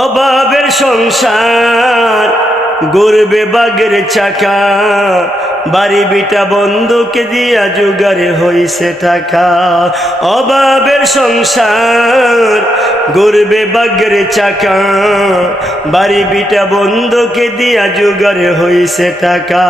অভাবের সংসার গরবে বাগের চাকা। বাড়ি বিটা বন্ধুকে দিয়া জুগারে হইছে টাকা। অবাবের সংসার গর্বে বাগের চাকা। বাড়ি বিটা বন্ধুকে দিয়া জুগারে হইছে টাকা।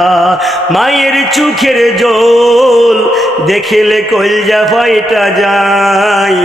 মায়ের চোখের জল দেখিলে কলজা ফাইটা যায়।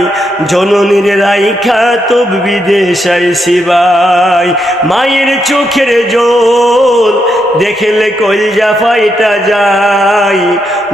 জননীর রাইখা তব বিদেশ শিবাই মায়ের চোখের জল দেখিলে কলজা ফাইটা যায়।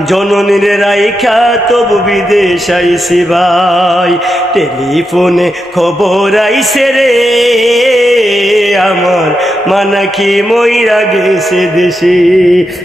জননীর রাইখা তব বিদেশ শিবাই টেলিফোনে খবর আইসে রে। আমার মানাকি মইরা গেছে দেশে?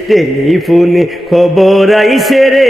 টেলিফোনে খবর আইসে রে।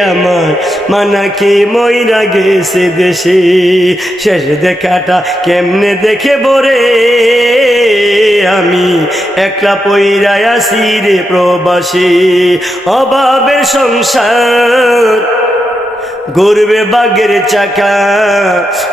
আমার মানাকি মইরা গেছে দেশে? শেষ দেখাটা কেমনে দেখে বরে আমি একলা পইরা আসি রে প্রবাসী। অভাবের সংসার গর্বে বাগের চাকা।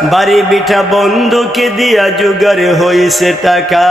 বাড়ি বিঠা বন্ধুকে দিয়া জুগারে হয়েছে টাকা।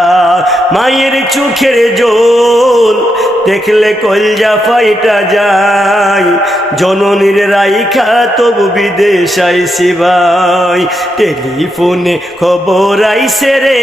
মায়ের চোখের জোল দেখলে কলজা ফাইটা যায়। জননীর রাইখা তবু বিদেশ আইসি ভাই। টেলিফোনে খবর আইসে রে।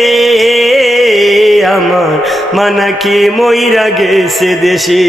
আমার মানাকি মইরা গেছে দেশে।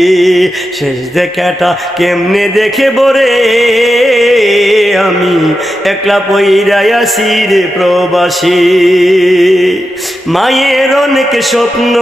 শেষ দেখাটা কেমনে দেখে বরে? আমি একলা পইরাই আসি রে প্রবাসী। মায়ের অনেক স্বপ্ন,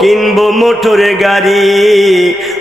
কিনবো মোটরে গাড়ি।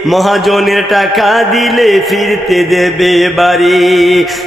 মহাজনের টাকা দিলে ফিরতে দেবে বাড়ি।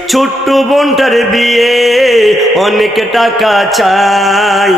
ছোট্ট বোনটার বিয়ে অনেক টাকা চাই।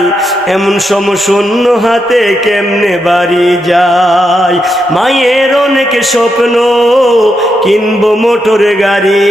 এমন সম শূন্য হাতে কেমনে বাড়ি যায় মায়ের অনেক স্বপ্ন, কিনবো মোটর গাড়ি।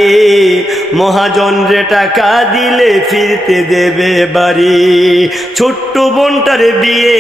মহাজনরে টাকা দিলে ফিরতে দেবে বাড়ি। ছোট্ট বোনটার বিয়ে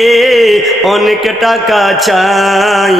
অনেক টাকা চাই।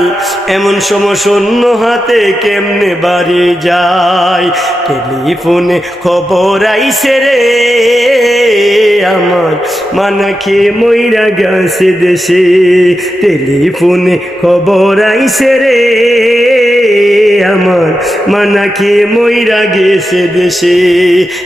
এমন সম শূন্য হাতে কেমনে বাড়ি যায় টেলিফোনে খবর আইসে রে, আমার মানাকে মইরা গেছে দেশে। টেলিফোনে খবর আইসে রে। আমার মানাকে মইরা গেছে দেশে?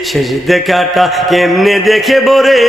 শেষ দেখাটা কেমনে দেখে বরে?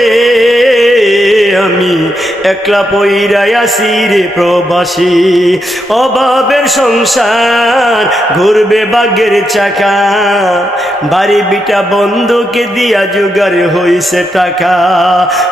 আমি একলা পইরাই আসি রে প্রবাসী। অভাবের সংসার, ঘুরবে বাগের চাকা। বাড়ি বিটা বন্ধুকে দিয়া জোগাড় হইছে টাকা।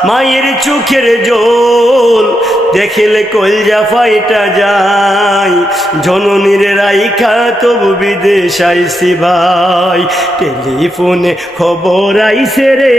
মায়ের চোখের জল দেখিলে কলজা ফাইটা যায়। জননীর রাইখা তবু বিদেশ আইসি ভাই। টেলিফোনে খবর আইসে রে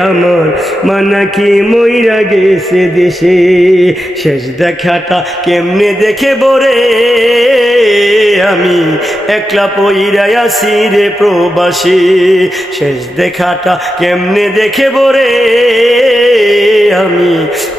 আমার। মানাকি মইরা গেছে দেশে। শেষ দেখাটা কেমনে দেখে বরে আমি একলা পইরা আসি রে প্রবাসী। শেষ দেখাটা কেমনে দেখে বরে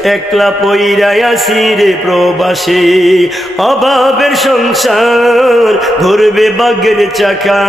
একলা পইরাই আসি রে প্রবাসী। অভাবের সংসার ঘুরবে বাগের চাকা।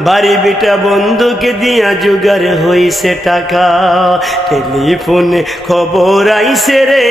বাড়ি বিটা বন্ধুকে দিয়া জোগাড় হইছে টাকা। টেলিফোনে খবর আইসে রে,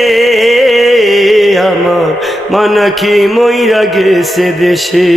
আমার মানাকি মইরা গেছে দেশে।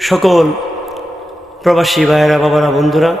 সকল প্রবাসী ভাইয়েরা, বাবারা, বন্ধুরা,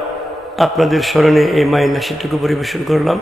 আপনাদের স্মরণে এই মায়ের নাসিটুকু পরিবেশন করলাম।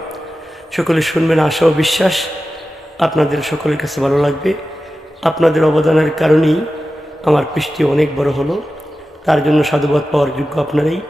সকলে শুনবেন আশা ও বিশ্বাস। আপনাদের সকলের কাছে ভালো লাগবে। আপনাদের অবদানের কারণেই আমার পৃষ্টি অনেক বড় হলো। তার জন্য সাধুবাদ পাওয়ার যোগ্য আপনারাই।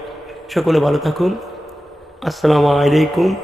সকলে ভালো থাকুন। আসসালামু আলাইকুম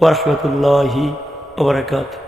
ওরহমতুল্লাহি ওবরাকাত